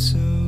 so